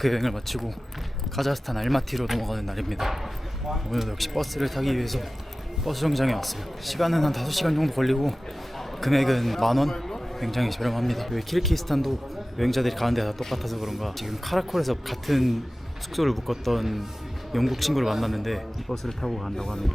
비슈케크 여행을 마치고 카자흐스탄 알마티로 넘어가는 날입니다. 오늘도 역시 버스를 타기 위해서 버스 정장에 왔어요. 시간은 한 5시간 정도 걸리고 금액은 만 원? 굉장히 저렴합니다. 여기 키르키스탄도 여행자들이 가는 데가 다 똑같아서 그런가 지금 카라콜에서 같은 숙소를 묵었던 영국 친구를 만났는데 이 버스를 타고 간다고 합니다.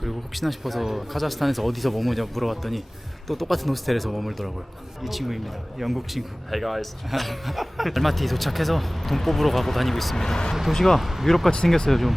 그리고 혹시나 싶어서 카자흐스탄에서 어디서 머무냐 물어봤더니 또 똑같은 호스텔에서 머물더라고요. 이 친구입니다. 영국 친구. Hey guys. 알마티 도착해서 돈 뽑으러 가고 다니고 있습니다. 도시가 유럽 같이 생겼어요 좀.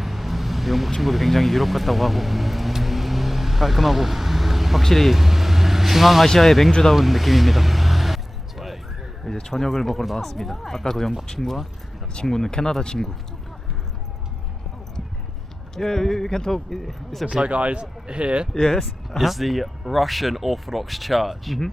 영국 친구도 굉장히 유럽 같다고 하고 깔끔하고 확실히 중앙아시아의 맹주다운 느낌입니다. 이제 저녁을 먹으러 나왔습니다. 아까도 영국 친구와 이 친구는 캐나다 친구. Yeah, you can talk. It's okay. So guys, here yes. is the Russian Orthodox Church. Mhm.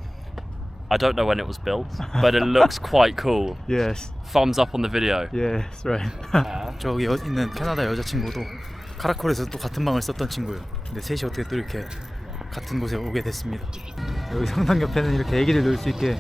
I don't know when it was built, but it looks quite cool. Yes. Thumbs up on the video. Yes, right. 저기 여, 있는 캐나다 여자친구도 카라콜에서 또 같은 방을 썼던 친구예요. 근데 셋이 어떻게 또 이렇게 같은 곳에 오게 됐습니다. 여기 성당 옆에는 이렇게 애기들 놀 수 있게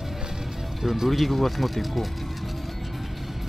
이런 놀이기구 같은 것도 있고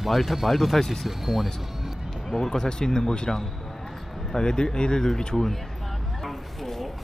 말 타, 말도 탈 수 있어요 공원에서 먹을 거 살 수 있는 곳이랑 딱 애들 애들 놀기 좋은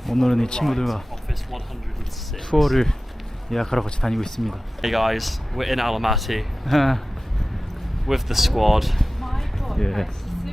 오늘은 이 친구들과 Office 106. 투어를 예약하러 같이 다니고 있습니다. Hey guys, we're in Almaty with the squad. 예.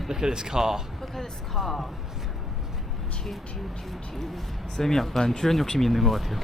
Look at this car. Look at this car. 쌤이 약간 출연 욕심이 있는 것 같아요.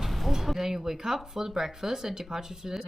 Then you wake up for the breakfast and departure to the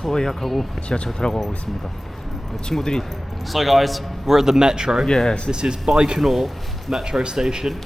투어 예약하고 지하철 타라고 하고 있습니다. 친구들이 So guys, we're at the metro. Yes. This is Baikonur metro station.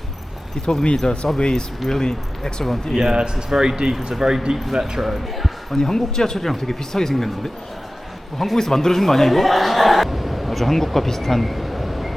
he told me the subway is really excellent. Yes, it's very deep. It's a very deep metro. 아니 한국 지하철이랑 되게 비슷하게 생겼는데? 어, 한국에서 만들어준 거 아니야 이거? 아주 한국과 비슷한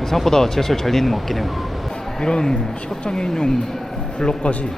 생각보다 지하철 잘돼 있는 것 같긴 해요. 이런 시각장애인용 블럭까지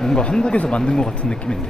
뭔가 한국에서 만든 것 같은 느낌인데.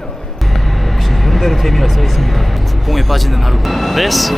역시 현대로템이라 써 있습니다. 국뽕에 빠지는 하루. This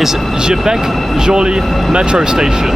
is Jebek Jolie metro station.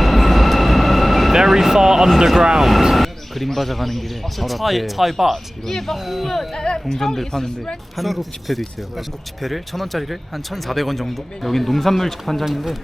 Very far underground. 그림바자 가는 길에 a 바로 Thai, 앞에 동전들 파는데 한국 지폐도 있어요. 한국 지폐를 천 원짜리를 한천 사백 원 정도. 여긴 농산물 직판장인데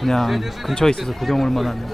그냥 근처에 있어서 구경 올 만한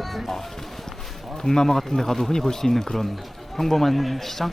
동남아 같은 데 가도 흔히 볼 수 있는 그런 평범한 시장.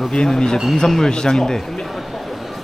여기는 이제 농산물 시장인데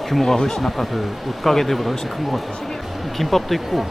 규모가 훨씬 아까 그 옷가게들보다 훨씬 큰 것 같아요. 김밥도 있고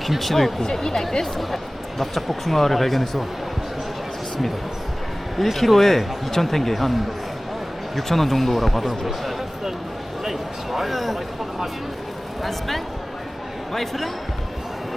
김치도 있고? 납작복숭아를 발견해서 샀습니다. 1kg에 2,000탱게 한 6,000원 정도라고 하더라고요.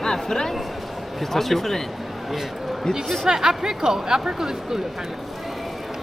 Ah? 피스타치오? You should try apricot. Apricot is good.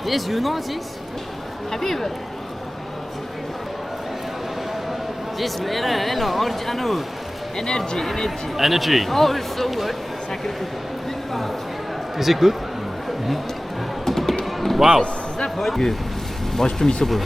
Yes, you know this? Have you? This very, hello, orgi- ano, energy, energy. Energy. Oh, it's so good. Is it good? Wow. 이게 맛이 좀 있어 보여.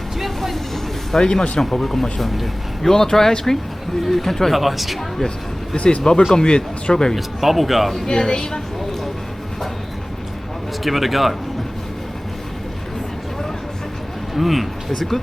딸기 맛이랑 버블껌 맛이었는데. You wanna try ice cream? You can try. Have ice cream. Yes. This is bubblegum with strawberries. Bubblegum. Yeah, they even. Let's give it a go. Mmm. Is it good?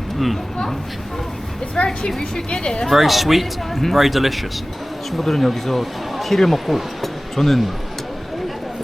It's very cheap. You should get it. Very sweet. Very delicious. 친구들은 여기서 티를 먹고 저는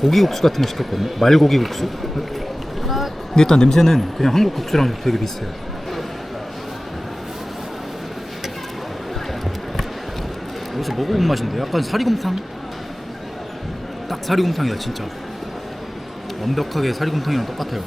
고기 국수 같은 거 시켰거든요. 말고기 국수. 근데 일단 냄새는 그냥 한국 국수랑 되게 비슷해요. 여기서 먹어본 맛인데 약간 사리곰탕? 딱 사리곰탕이다 진짜. 완벽하게 사리곰탕이랑 똑같아요.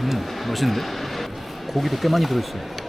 음 맛있는데? 고기도 꽤 많이 들어있어요.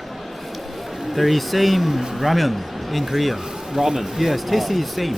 There is same ramen in Korea. Ramen. Yes, taste oh. is same.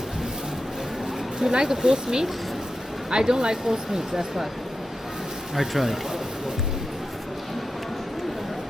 Do you like the horse meat? I don't like horse meat. That's why. I try.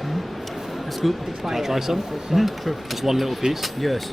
Hmm? It's good. Can I try some? Mm, sure. Just one little piece. Yes.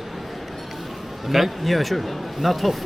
Okay. Not, yeah, sure. Not tough.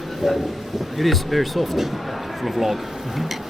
It is very soft. For a vlog. Mm-hmm.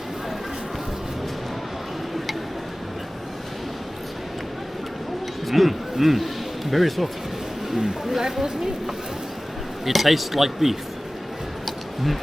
Mm, mm. Very soft. You like horse meat? It tastes like beef. Mm-hmm.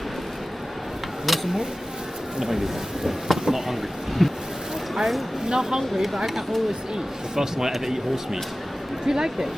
Want some more? No, thank you. Not hungry. I'm not hungry, but I can always eat. The first time I ever eat horse meat. Do you like it?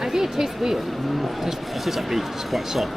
I think it tastes weird. Mm, it tastes like beef. It's quite soft.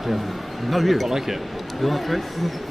Not weird. I like it. You want to try?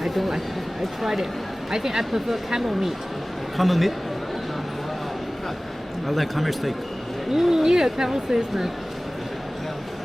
I don't like it. I tried it. I think I prefer camel meat. Camel meat? I like camel steak. Mm, yeah, camel steak is nice.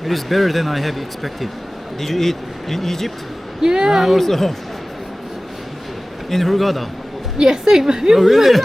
It is better than I have expected. Did you eat in Egypt? Yeah. I also in Hurghada. Yeah, same. Oh, really?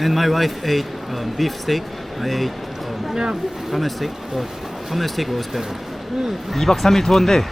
And my wife ate um, beef steak. I ate um, yeah. camel steak, but camel steak was better. 음. 2박 3일 투어인데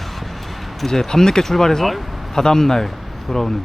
이제 밤늦게 출발해서 다다음 날 돌아오는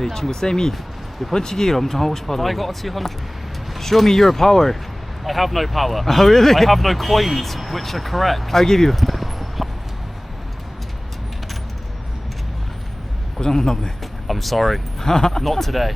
이 친구 쌤이 이 펀치기를 엄청 하고 싶어 I 하더라고. got a 200. Show me your power. I have no power. Oh really? I have no coins, which are correct. I'll give you. 고장났나 보네. I'm sorry. Not today.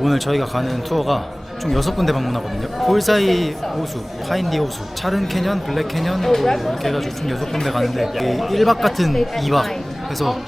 오늘 저희가 가는 투어가 총 6군데 방문하거든요. 홀사이 호수, 파인디 호수, 차른 캐년, 블랙 캐년 뭐 이렇게 해가지고 총 6군데 가는데 1박 같은 2박 해서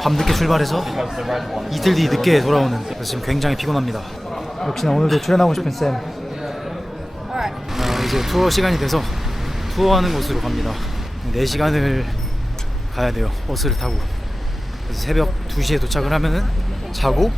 밤늦게 출발해서 이틀 뒤 늦게 돌아오는 그래서 지금 굉장히 피곤합니다. 역시나 오늘도 출연하고 싶은 쌤. 아, 이제 투어 시간이 돼서 투어하는 곳으로 갑니다. 4시간을 가야 돼요. 버스를 타고. 그래서 새벽 2시에 도착을 하면은 자고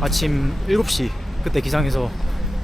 아침 7시 그때 기상해서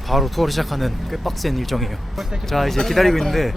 바로 투어를 시작하는 꽤 빡센 일정이에요. 자 이제 기다리고 있는데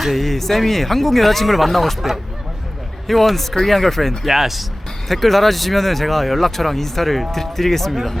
이제 이 쌤이 한국 여자친구를 만나고 싶대. He wants Korean girlfriend. Yes. 댓글 달아주시면은 제가 연락처랑 인스타를 드, 리 겠습니다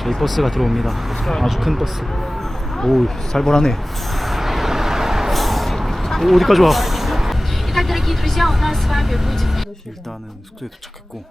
저희 버스가 들어옵니다. 아주 큰 버스. 오 살벌하네 오, 어디까지 와 일단은 숙소에 도착했고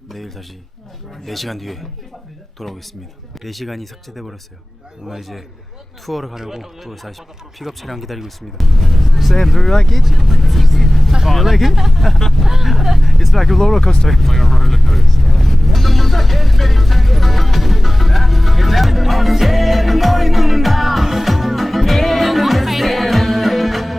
내일 다시 4시간 뒤에 돌아오겠습니다 4시간이 삭제돼 버렸어요 오늘 이제 투어를 가려고 또 다시 픽업 차량 기다리고 있습니다 Sam, do you like it? You like it? It's like a roller coaster. Like a roller coaster.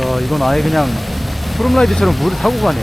야, 이건 아예 그냥 프롬라이드처럼 물을 타고 가네.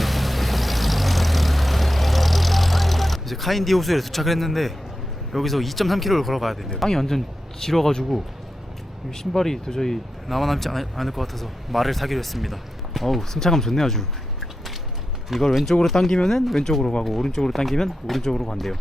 이제 카인디 호수에 도착을 했는데 여기서 2.3km를 걸어가야 된대요. 땅이 완전 질어가지고 이 신발이 도저히 남아 남지 않, 않을 것 같아서 말을 타기로 했습니다. 어우 승차감 좋네 아주. 이걸 왼쪽으로 당기면은 왼쪽으로 가고 오른쪽으로 당기면 오른쪽으로 간대요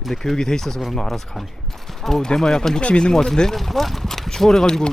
근데 교육이 돼 있어서 그런가 알아서 가네. 어우 내말 약간 욕심 있는 것 같은데? 추월해가지고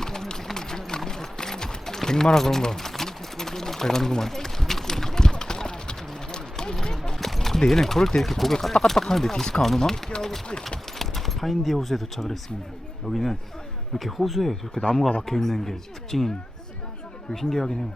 백마라 그런가 잘 가는구만. 근데 얘는 걸을 때 이렇게 고개 까딱까딱 하는데 디스크 안 오나? 파인디 호수에 도착을 했습니다. 여기는 이렇게 호수에 이렇게 나무가 박혀 있는 게 특징인 되게 신기하긴 해요.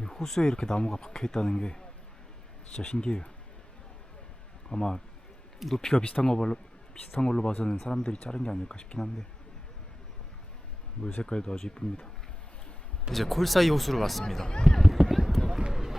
이 호수에 이렇게 나무가 박혀 있다는 게 진짜 신기해요. 아마 높이가 비슷한 거 걸로, 비슷한 걸로 봐서는 사람들이 자른 게 아닐까 싶긴 한데 물 색깔도 아주 이쁩니다 이제 콜사이 호수로 왔습니다.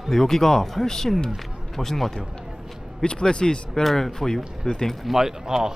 근데 여기가 훨씬 멋있는 것 같아요. Which place is better for you? Do you think? My oh,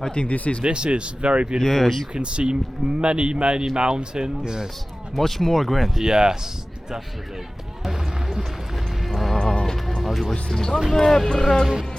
I think this is this is very beautiful. Yes. You can see many, many mountains. yes, much more grand. Yes, definitely. 아, 아주 멋있습니다.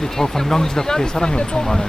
확실히 더 관광지답게 사람이 엄청 많아요.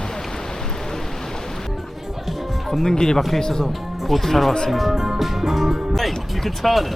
걷는 길이 막혀 있어서 보트 타러 왔습니다. Hey, you can turn it.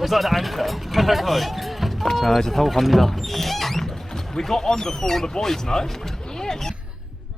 Was that the anchor? Hello, hello. 자, 이제 타고 갑니다. We got on before all the boys, no?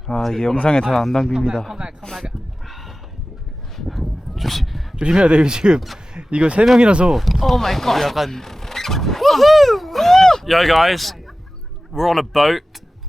아, 이게 영상에 다안 담깁니다. 조심 조심해야 돼요 지금 이거 세 명이라서 Oh my god. 약간 Yo, guys, we're on a boat.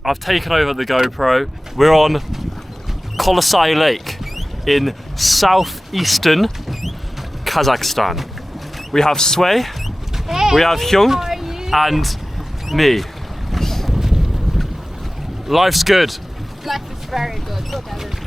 I've taken over the GoPro. We're on Kolosai Lake in southeastern Kazakhstan. We have Sway, we have Hyung, and me. Life's good. Life is very good. Look at it.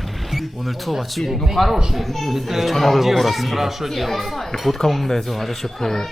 오늘 투어 마치고 저녁을 먹으러 왔습니다 보드카 먹는다 해서 아저씨 옆에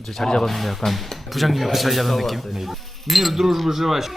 이제 자리 잡았는데 약간 부장님 옆에 자리 잡은 느낌 Мир, дружба, жвачка.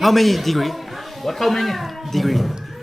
How many degree? What how many degree?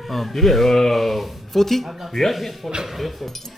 Um, 40?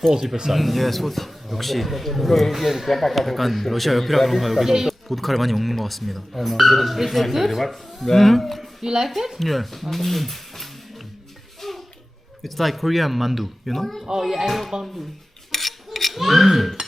Forty percent. Yes, 40. 역시 약간 러시아 옆이라 그런가 여기 보드카를 많이 먹는 것 같습니다. Is it good? You like it? Yeah. It's like Korean mandu, you know? Oh yeah, I know bamboo.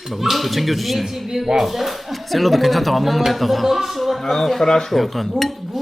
막 음식도 챙겨주시네. 샐러드 괜찮다고 안 먹는다 했다가 Ну, хорошо. 약간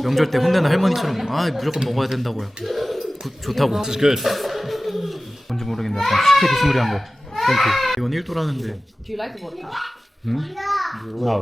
명절 때 혼내는 할머니처럼 아 무조건 먹어야 된다고 약간 굿, 좋다고. It's good. 뭔지 모르겠는데 약간 식혜 비스무리한 거. 땡큐. 이건 1도라는데 Do you like the vodka?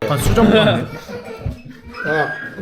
약간 수정 같네.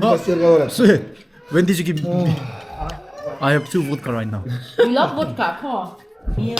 어? 스윗. When did you give me? I have two vodka right now. You love vodka? Come on.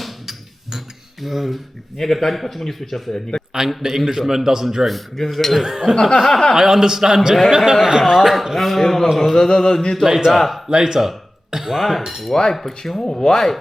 Не, говорит, они почему не стучатся? Они- And the Englishman doesn't drink. I understand you. Да-да-да, не то, later. да. Later. Why? Why? Почему? Why?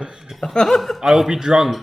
I will be drunk.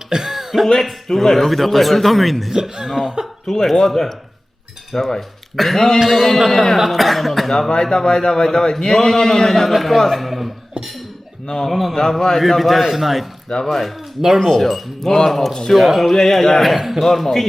Two legs, two legs. 여기도 two 약간 legs. 술 담겨 있네. No. Two legs, Вот. да. Давай. Не-не-не-не-не. Давай, давай, давай, давай. Не-не-не-не, не подкос. Ну, давай, will be there давай. tonight. Давай. No more. Все. Нормал, Yeah, все. yeah, yeah, yeah. Нормал. I, I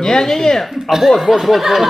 Не-не-не. А вот, вот, вот, вот.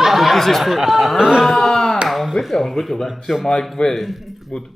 А, он выпил? Он выпил, да? Все, Майк Берри. Good.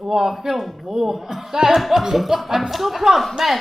Wow, film. Guys, I'm so proud, man.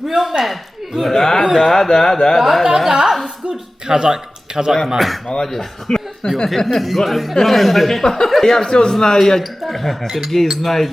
Real man. Good. Да, good. да, да, да, да, да. da. It's good. Kazakh Kazakh man. Молодец. You okay? Я все знаю, я... Сергей знает.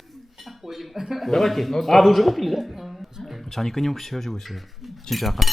Давайте. А, вы уже выпили, да? 잔이 끊임없이 채워지고 있어요. 진짜 약간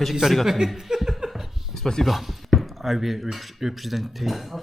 회식 자리 같은. 스파시바. I will rep- represent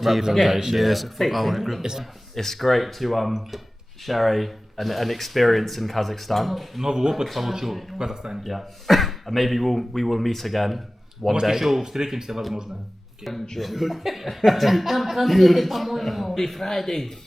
Representation. yes for our group. It's, it's great to um share a an, an experience in Kazakhstan. Новый опыт получил в Казахстане. Yeah. And maybe we'll we will meet again one Может, day. еще встретимся, возможно. Там конфеты, по-моему. Every Friday.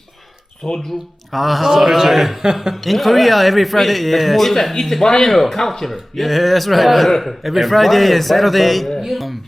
Соджу. Ah, oh. in Korea, every Friday, yeah, It's a, it's a Korean culture. Yeah, that's right. Every And Friday and Saturday. Yeah. Um,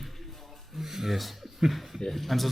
yes. Yeah. I'm so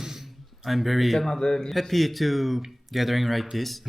I'm very happy to gathering like this.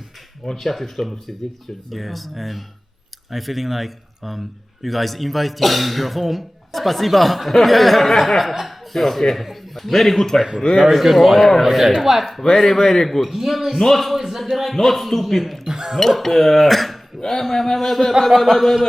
Yes, and I'm feeling like um, you guys inviting in your home. Спасибо. Yeah. окей. Very good wife. Very good wife. Okay. Your wife. Very, very good. Гены с Not- собой забирай Not такие stupid. гены. Not... Uh,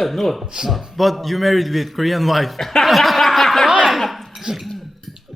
not. not. But you married with Korean wife. Why?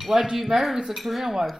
Why do you marry with a Korean wife?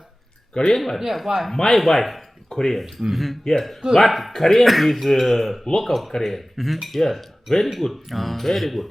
Korean wife? Yeah, why? My wife, Korean. Yes, Good. but Korean is uh, local Korean. Yes, very good, very good.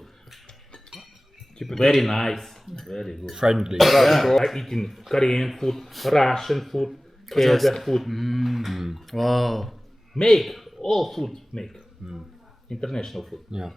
keep it very good. nice, very good. friendly. Yeah, I eating Korean food, Russian food, Kazakh food. Mm. Wow. Make all food make mm. international food. Yeah.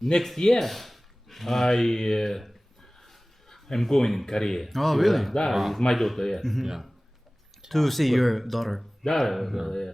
Next year, mm. I uh, am going in Korea. Oh really? Yeah, wow. with my daughter. Yeah. Mm-hmm. yeah. To see but, your daughter. Yeah. Uh, yeah.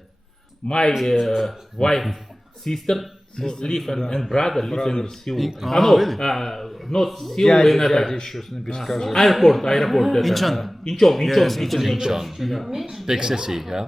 My uh, wife, sister live and, and brother live in Seoul. In- а, oh, no, really? uh, not Seoul, Дядя, in дядя это. еще с нами скажет. Аэропорт, аэропорт. это. Инчон. Инчон, Инчон, Yes, Инчон, Incheon. Инчон. Big city. Yeah.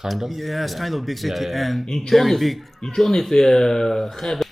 Kind of. Yeah, it's kind of big city Yeah, yeah. and Incheon very is, big. Incheon is uh, have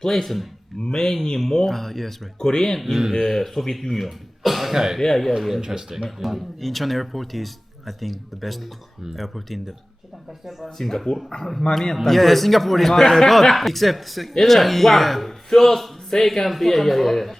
place in many more Uh, yes, right. Korean in uh, Soviet Union. Okay. Yeah, yeah, yeah. Interesting. Yeah. Incheon Airport is, I think, the best airport in the. Сингапур. Момент Yeah, такой. Singapore is better, but except S- Это Changi. one. yeah. First, second, yeah, yeah,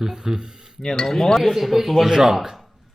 yeah. Не, ну он молодец. You're drunk.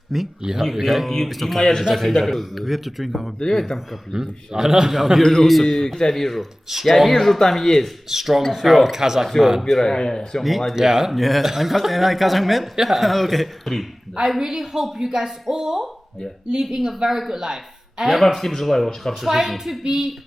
Me? Yeah. И, Okay. и- и моя жена всегда говорит, We have to drink our. Давай там капли. I know. И я вижу. Я вижу, там есть. Strong, Все, proud Kazakh все, man. убирай. Все, Me? молодец. Yeah. Yes, I'm Kaz- am I Kazakh man? Yeah. okay. «Три». I really hope you guys all Yeah. living a very good life. Я And вам всем желаю очень хорошей trying жизни. to be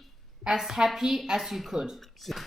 as happy as you could.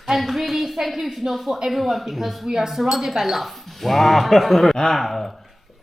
And really thank you, you know, for everyone because we are surrounded by love. Wow. Ah,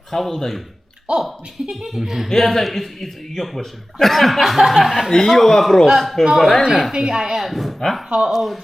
how old are you? Oh, Yeah, it's, it's, it's your question. Ее вопрос. uh, how old do you Правильно? think I am? Huh? How old?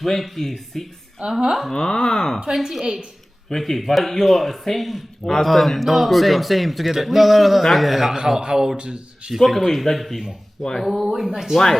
26, Uh huh. А, 28. 28. But you're same? А Um, остальные? no, Сколько? same, same together. No, no, no, no. Так, yeah, How, no. how, how old is she? Сколько think? вы дадите ему? Why? Ой, начинай. Why?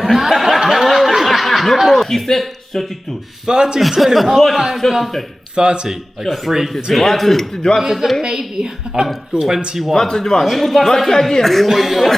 Ну просто. He said 32. 32. Oh my god. 30. Like three. Three. two. 20, He's a 23? baby. I'm 21. 22. ему 21. 21.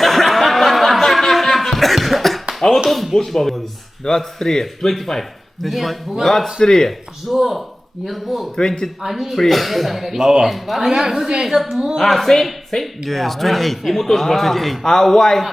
А вот он больше баллов. 23. 25. 23. Жо, Ербол. 23. Они, это, Лава. они выглядят молодо. А, same? Same? Yes, 28. Ему тоже 28. А why?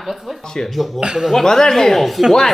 Че? Подожди. Why?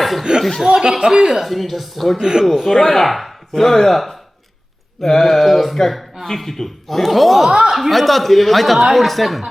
42. 42. 42. 42. Uh, как? Ah. 52. Oh, oh, I thought I thought 47.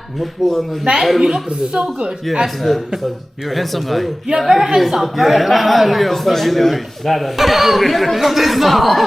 Man, you look so good. Yeah. Actually. You're a handsome guy. You're very handsome. Yeah. Uh,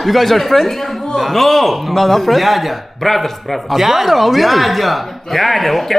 you guys are friends? No. No, not friends? Дядя. Brothers, brothers. Ah, yeah, yeah. а? Дядя. Дядя, окей.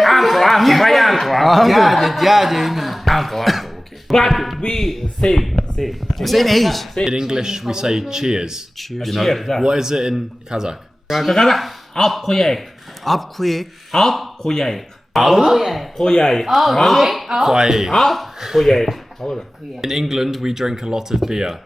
Дядя, дядя именно. Uncle, uncle. But we say, say. Same, same age. In English, we say cheers. Cheers. You know, cheers, what is it in Kazakh? Kazakh, up koyak. Up koyak. Up koyak. Up koyak. Up koyak. Up koyak. In England, we drink a lot of beer.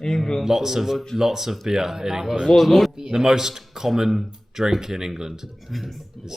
England. Lots of lots of beer in England. Вот, The most common drink in England.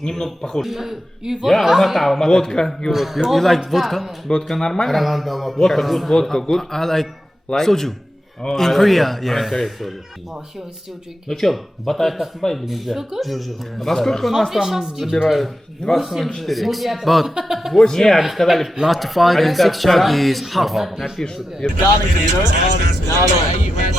Немного похож. You Я vodka? Алмата, Алмата. Водка. You, You, you like vodka? водка нормально? Водка, good. Водка, good. I like Like? soju. Oh, in I Korea, yeah. I'm Korea, sorry. Wow, here is still drinking. Ну что, батать так или нельзя? Feel good? Насколько у нас там забирают? 20.04. But, 8. Не, они сказали... Last five and six shot is half. Напишут.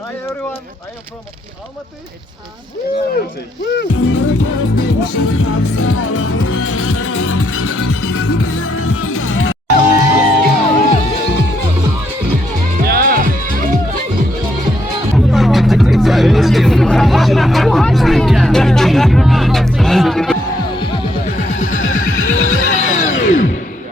Hi everyone, I am from Almaty. Woo! Woo!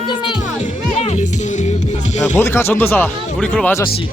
the first one to meet. 야, 모드카 전도사 우리 그룹 아저씨.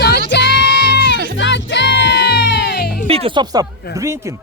Sanjay! Sanjay! Speak, stop, stop. Drinking.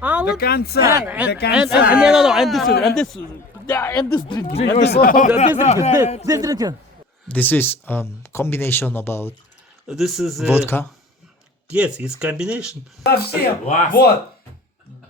The cancer. The And, and, and no, no, no, and this, and this, and this drinking, and this, this drinking, this, this drinking. This is um combination about This is uh, vodka. Yes, it's combination. Совсем. Вот.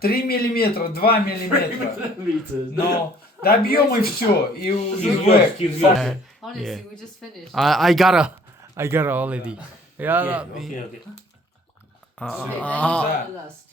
3 миллиметра, 2 миллиметра. Ну, добьем и все. И, и век. Honestly, we just finished. I I gotta I gotta already. Yeah. Okay, okay.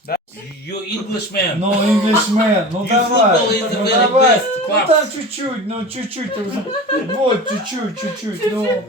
Да. You Englishman. Ну, Englishman, ну давай, ну давай, ну там чуть-чуть, ну чуть-чуть, вот чуть-чуть, чуть-чуть, ну,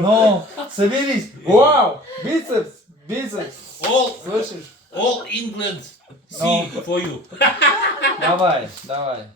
ну, соберись, вау, бицепс, бицепс, All, слышишь? all England see for you. Давай, давай.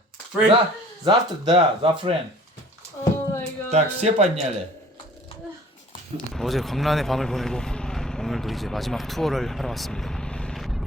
За- завтра, да, за friend. Так, все подняли? 어제 광란의 밤을 보내고 오늘도 이제 마지막 투어를 하러 왔습니다.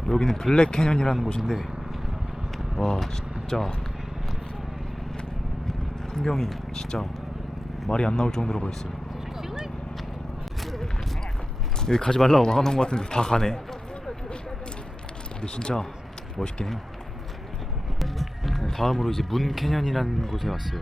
여기는 블랙 캐년이라는 곳인데 와 진짜 풍경이 진짜 말이 안 나올 정도로 멋있어요. 여기 가지 말라고 막아놓은 것 같은데 다 가네. 근데 진짜 멋있긴 해요. 다음으로 이제 문 캐년이라는 곳에 왔어요.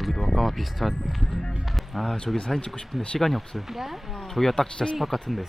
여기도 아까와 비슷한 아 저기 사진 찍고 싶은데 시간이 없어요. 저기가 딱 진짜 스팟 같은데.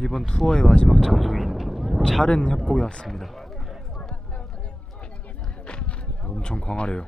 이번 투어의 마지막 장소인 차른 협곡에 왔습니다. 엄청 광활해요.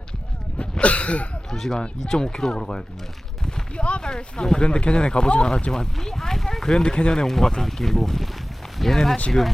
2시간 2.5km 걸어가야 됩니다. 그랜드 캐년에 가보진 않았지만 그랜드 캐년에 온 것 같은 느낌이고 얘네는 지금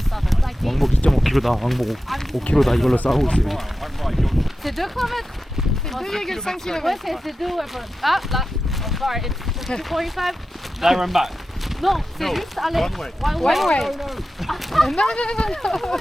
왕복 2.5km다 왕복 5km다 이걸로 싸우고 있어요. C'est 2 km. C'est 2,5 km. Ouais, c'est c'est 2, ouais. voilà. Ah, là. Sorry, it's 2.5. There and back. Non, c'est juste aller. One way. One way. non, non, non, non.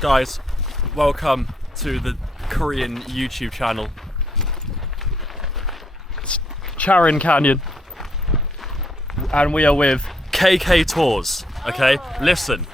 Guys, welcome to the Korean YouTube channel. It's Charin Canyon. And we are with KK Tours. Okay, listen.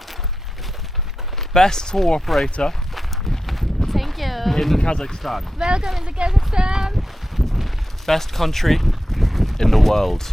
best tour operator Thank you. in Kazakhstan. Welcome in the Kazakhstan. Best country in the world.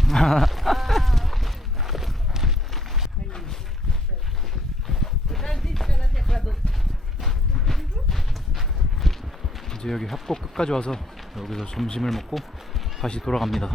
이제 여기 협곡 끝까지 와서 여기서 점심을 먹고 다시 돌아갑니다.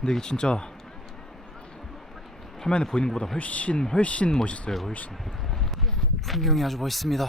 근데 이게 진짜 화면에 보이는 것보다 훨씬 훨씬 멋있어요. 훨씬. 풍경이 아주 멋있습니다.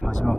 마지막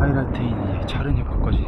하이라이트인 이 차른 협곡까지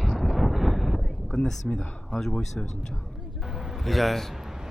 끝냈습니다. 아주 멋있어요, 진짜. 이제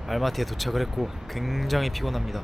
알마티에 도착을 했고 굉장히 피곤합니다.